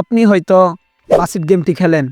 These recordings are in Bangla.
আপনি হয়তো বাসিট গেমটি খেলেন,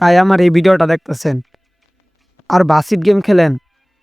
তাই আমার এই ভিডিওটা দেখতেছেন। আর বাসিট গেম খেলেন,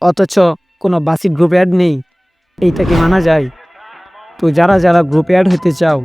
অথচ কোনো বাসিট গ্রুপ অ্যাড নেই, এইটা কি মানা যায়? তো যারা যারা গ্রুপে অ্যাড হতে চাও,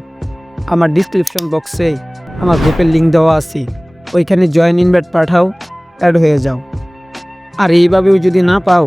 আমার ডিসক্রিপশন বক্সে আমার গ্রুপের লিঙ্ক দেওয়া আছে, ওইখানে জয়েন ইনভাইট পাঠাও অ্যাড হয়ে যাও। আর এইভাবেও যদি না পাও,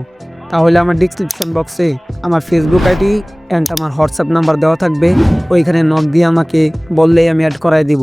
তাহলে আমার ডিসক্রিপশন বক্সে আমার ফেসবুক আইডি অ্যান্ড আমার হোয়াটসঅ্যাপ নাম্বার দেওয়া থাকবে। ওইখানে নক দিয়ে আমাকে বললেই আমি অ্যাড করাই দিব।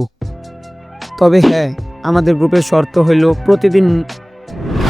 তবে হ্যাঁ আমাদের গ্রুপের শর্ত হলো প্রতিদিন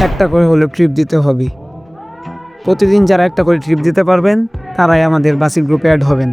একটা করে হলেও ট্রিপ দিতে হবে। প্রতিদিন যারা একটা করে ট্রিপ দিতে পারবেন, তারাই আমাদের বাসির গ্রুপে অ্যাড হবেন।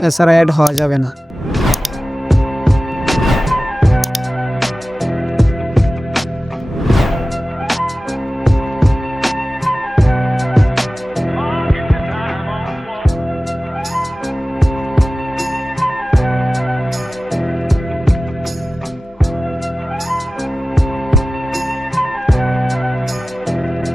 এছাড়া অ্যাড হওয়া যাবে না।